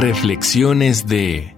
Reflexiones de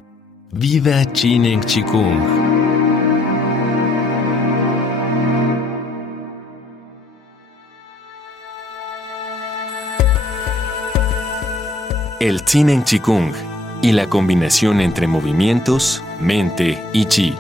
Vida Chinen Chikung. El Chinen Chikung y la combinación entre movimientos, mente y chi.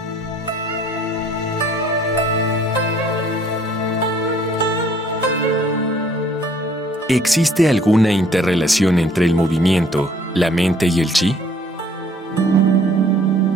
¿Existe alguna interrelación entre el movimiento, la mente y el chi?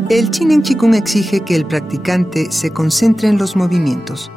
El Chinen Chikung exige que el practicante se concentre en los movimientos.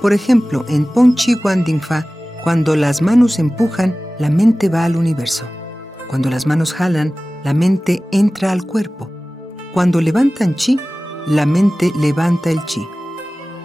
Por ejemplo, en Pong Chi Wan Ding Fa, cuando las manos empujan, la mente va al universo. Cuando las manos jalan, la mente entra al cuerpo. Cuando levantan chi, la mente levanta el chi.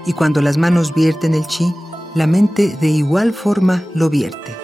Y cuando las manos vierten el chi, la mente de igual forma lo vierte.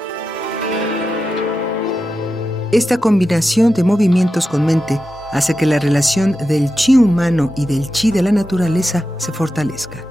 Esta combinación de movimientos con mente hace que la relación del chi humano y del chi de la naturaleza se fortalezca.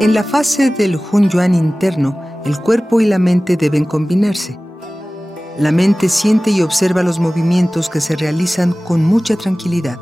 En la fase del Hun Yuan interno, el cuerpo y la mente deben combinarse. La mente siente y observa los movimientos que se realizan con mucha tranquilidad,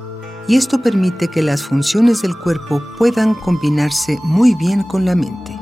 y esto permite que las funciones del cuerpo puedan combinarse muy bien con la mente.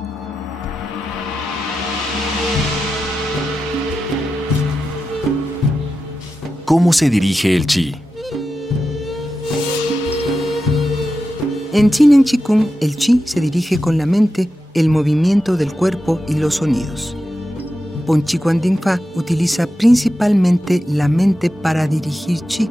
¿Cómo se dirige el chi? En Chinen Chikung, el chi se dirige con la mente, el movimiento del cuerpo y los sonidos. Pon Chi Ding Fa utiliza principalmente la mente para dirigir chi.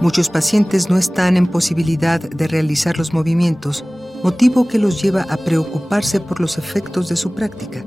Muchos pacientes no están en posibilidad de realizar los movimientos, motivo que los lleva a preocuparse por los efectos de su práctica.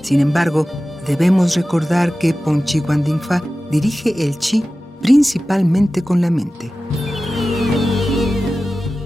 Sin embargo, debemos recordar que Pon Chi Ding Fa dirige el chi principalmente con la mente.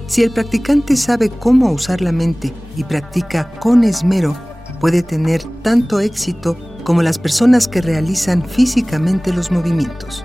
Si el practicante sabe cómo usar la mente y practica con esmero, puede tener tanto éxito como las personas que realizan físicamente los movimientos.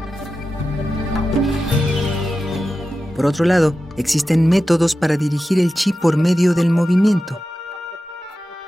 Por otro lado, existen métodos para dirigir el chi por medio del movimiento.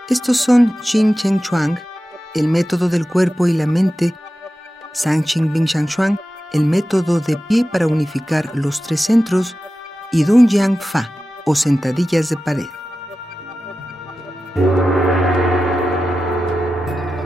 Estos son Xing Cheng Chuang, el método del cuerpo y la mente Sang Bing Shang Shuang, el método de pie para unificar los tres centros, y Dun Yang Fa, o sentadillas de pared.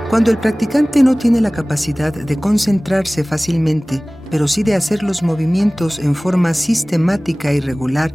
Cuando el practicante no tiene la capacidad de concentrarse fácilmente, pero sí de hacer los movimientos en forma sistemática y regular,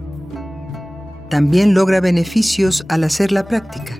también logra beneficios al hacer la práctica.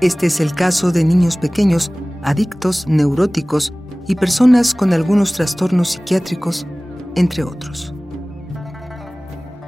Este es el caso de niños pequeños, adictos, neuróticos y personas con algunos trastornos psiquiátricos, entre otros.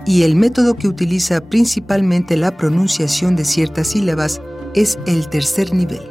Y el método que utiliza principalmente la pronunciación de ciertas sílabas es el tercer nivel,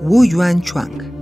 Wu Yuan Chuang.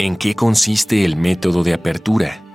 ¿En qué consiste el método de apertura?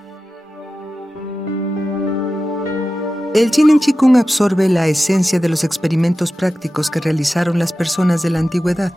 El Chinen Chikung absorbe la esencia de los experimentos prácticos que realizaron las personas de la antigüedad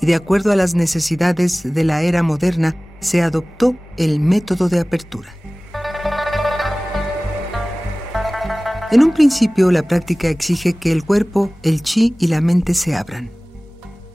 y de acuerdo a las necesidades de la era moderna se adoptó el método de apertura. En un principio la práctica exige que el cuerpo, el chi y la mente se abran.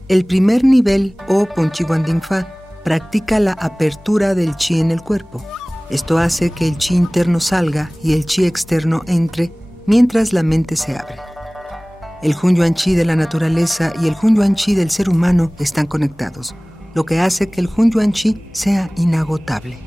El primer nivel o Ponchiwanding Fa practica la apertura del chi en el cuerpo esto hace que el chi interno salga y el chi externo entre mientras la mente se abre. El Hun Yuan Chi de la naturaleza y el Hun Yuan Chi del ser humano están conectados, lo que hace que el Hun Yuan Chi sea inagotable.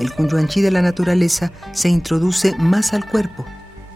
El Hun Yuan Chi de la naturaleza se introduce más al cuerpo.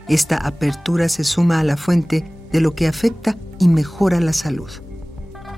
Esta apertura se suma a la fuente de lo que afecta y mejora la salud.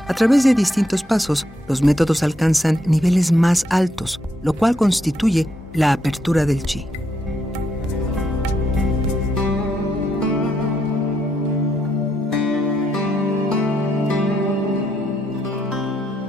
A través de distintos pasos, los métodos alcanzan niveles más altos, lo cual constituye la apertura del chi.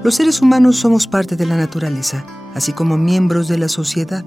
Los seres humanos somos parte de la naturaleza, así como miembros de la sociedad.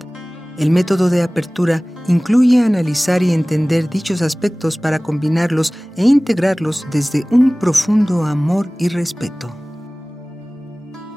El método de apertura incluye analizar y entender dichos aspectos para combinarlos e integrarlos desde un profundo amor y respeto.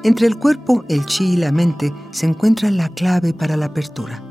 Entre el cuerpo, el chi y la mente se encuentra la clave para la apertura.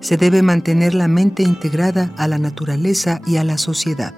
se debe mantener la mente integrada a la naturaleza y a la sociedad.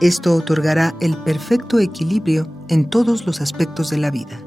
Esto otorgará el perfecto equilibrio en todos los aspectos de la vida.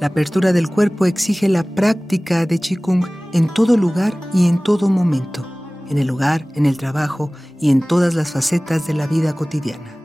La apertura del cuerpo exige la práctica de Qigong en todo lugar y en todo momento, en el hogar, en el trabajo y en todas las facetas de la vida cotidiana.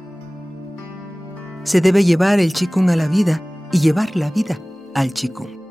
Se debe llevar el Qigong a la vida y llevar la vida al Qigong.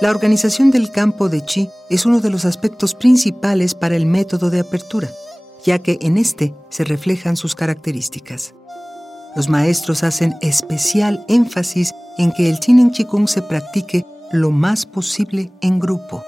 La organización del campo de chi es uno de los aspectos principales para el método de apertura, ya que en este se reflejan sus características. Los maestros hacen especial énfasis en que el Chin en Qigong se practique lo más posible en grupo.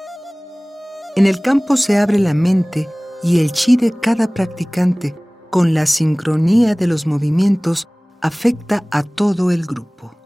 En el campo se abre la mente y el chi de cada practicante, con la sincronía de los movimientos, afecta a todo el grupo.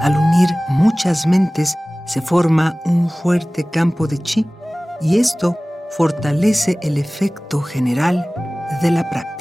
Al unir muchas mentes se forma un fuerte campo de chi y esto fortalece el efecto general de la práctica.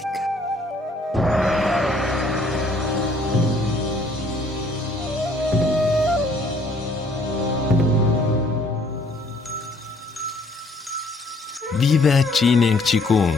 Vida Chin Chikung.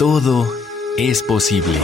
Todo es posible.